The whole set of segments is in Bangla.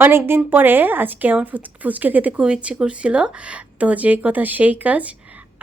অনেক দিন পরে আজকে আমার ফুচকা খেতে খুব ইচ্ছে করছিল। তো যেই কথা সেই কাজ।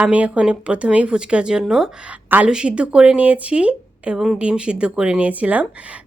আমি এখন প্রথমেই ফুচকার জন্য আলু সিদ্ধ করে নিয়েছি এবং ডিম সিদ্ধ করে নিয়েছিলাম।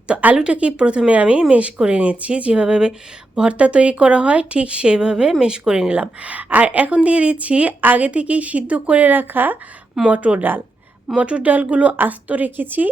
তো আলুটাকে প্রথমে আমি মেশ করে নিয়েছি যেভাবে ভর্তা তৈরি করা হয়, ঠিক সেইভাবে মেশ করে নিলাম। আর এখন দিয়ে দিচ্ছি আগে থেকেই সিদ্ধ করে রাখা মটর ডাল। মটর ডালগুলো আস্ত রেখেছি।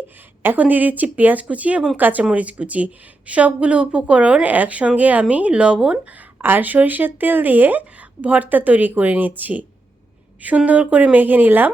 এখন দিয়ে দিচ্ছি পেঁয়াজ কুচি এবং কাঁচামরিচ কুচি। সবগুলো উপকরণ একসঙ্গে আমি লবণ আর সরিষার তেল দিয়ে ভর্তা তৈরি করে নিচ্ছি। সুন্দর করে মেখে নিলাম।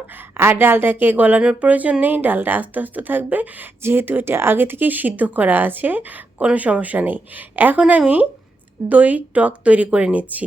আর ডালটাকে গলানোর প্রয়োজন নেই, ডালটা আস্তে আস্তে থাকবে। যেহেতু এটা আগে থেকেই সিদ্ধ করা আছে, কোনো সমস্যা নেই। এখন আমি দই টক তৈরি করে নিচ্ছি।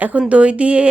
এখন দই দিয়ে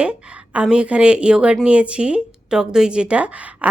আমি এখানে ইয়োগার্ট নিয়েছি, টক দই যেটা।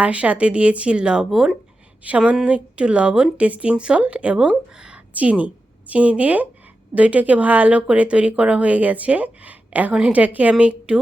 আর সাথে দিয়েছি লবণ সামান্য একটু লবণ টেস্টিং সল্ট এবং চিনি। চিনি দিয়ে দইটাকে ভালো করে তৈরি করা হয়ে গেছে। এখন এটাকে আমি একটু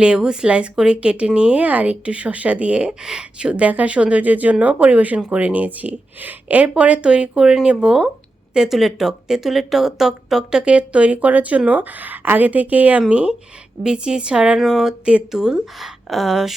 লেবু স্লাইস করে কেটে নিয়ে আর একটু শসা দিয়ে দেখার সৌন্দর্যের জন্য পরিবেশন করে নিয়েছি। এরপরে তৈরি করে নেব তেঁতুলের টক। তেঁতুলের টক টক, টকটাকে তৈরি করার জন্য আগে থেকেই আমি বিচি ছাড়ানো তেঁতুল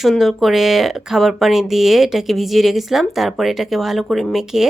সুন্দর করে খাবার পানি দিয়ে এটাকে ভিজিয়ে রেখেছিলাম। তারপরে এটাকে ভালো করে মেখে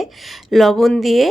লবণ দিয়ে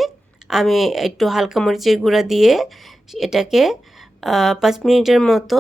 আমি একটু হালকা মরিচের গুঁড়া দিয়ে এটাকে পাঁচ মিনিটের মতো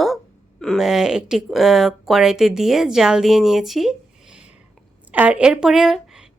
একটি কড়াইতে দিয়ে জাল দিয়ে নিয়েছি। আর এরপরে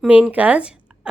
মেন কাজ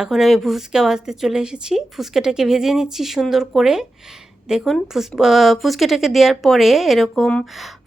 এখন আমি ফুচকা ভাজতে চলে এসেছি। ফুচকাটাকে ভেজে নিচ্ছি সুন্দর করে। দেখুন ফুচকাটাকে দেওয়ার পরে এরকম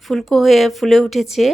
ফুলকো হয়ে ফুলে উঠেছে।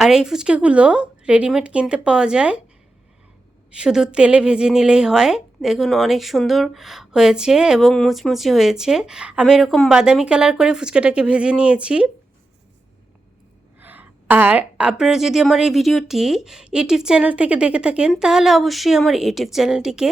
আর এই ফুচকাগুলো রেডিমেড কিনতে পাওয়া যায়। শুধু তেলে ভেজে নিলেই হয়। দেখুন, অনেক সুন্দর হয়েছে এবং মুচমুচে হয়েছে। আমি এরকম বাদামি কালার করে ফুচকাটাকে ভেজে নিয়েছি। আর আপনারা যদি আমার এই ভিডিওটি ইউটিউব চ্যানেল থেকে দেখে থাকেন, তাহলে অবশ্যই আমার ইউটিউব চ্যানেলটিকে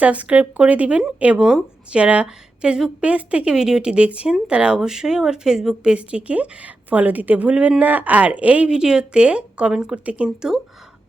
সাবস্ক্রাইব করে দিবেন এবং যারা ফেসবুক পেজ থেকে ভিডিওটি দেখছেন, তারা অবশ্যই আমার ফেসবুক পেজটিকে ফলো দিতে ভুলবেন না। আর এই ভিডিওতে কমেন্ট করতে কিন্তু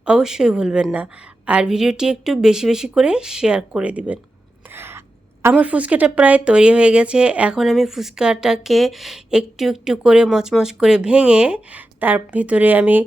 অবশ্যই ভুলবেন না। আর ভিডিওটি একটু বেশি বেশি করে শেয়ার করে দিবেন। আমার ফুচকাটা প্রায় তৈরি হয়ে গেছে। এখন আমি ফুচকাটাকে একটু একটু করে মচমচ করে ভেঙে তার ভিতরে আমি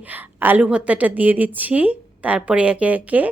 আলু ভর্তাটা দিয়ে দিচ্ছি। তারপরে একে একে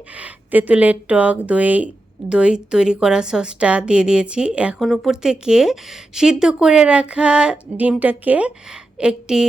তেঁতুলের টক, দই দই তৈরি করা সসটা দিয়ে দিয়েছি। এখন উপর থেকে সিদ্ধ করে রাখা ডিমটাকে একটি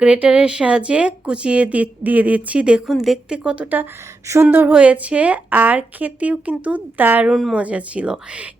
গ্রেটারের সাহায্যে কুচিয়ে দিয়ে দিচ্ছি। দেখুন, দেখতে কতটা সুন্দর হয়েছে আর খেতেও কিন্তু দারুণ মজা ছিল।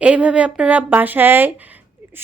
এইভাবে আপনারা বাসায়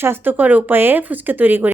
স্বাস্থ্যকর উপায়ে ফুচকা তৈরি করে